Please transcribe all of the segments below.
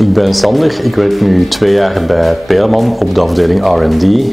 Ik ben Sander, ik werk nu twee jaar bij Peerman op de afdeling R&D, uh,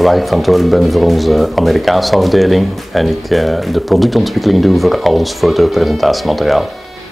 waar ik verantwoordelijk ben voor onze Amerikaanse afdeling en ik uh, de productontwikkeling doe voor al ons fotopresentatiemateriaal.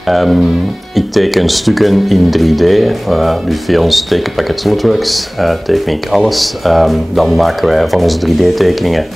Um, ik teken stukken in 3D, uh, dus via ons tekenpakket SolidWorks teken ik alles. Um, dan maken wij van onze 3D-tekeningen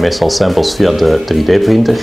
meestal samples via de 3D-printer.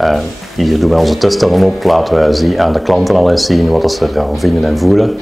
Uh, hier doen wij onze testen dan op, laten wij zien, aan de klanten al eens zien wat ze ervan vinden en voelen.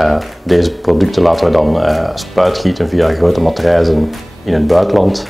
Uh, deze producten laten we dan uh, spuitgieten via grote matrijzen in het buitenland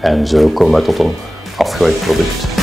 en zo komen we tot een afgewerkt product.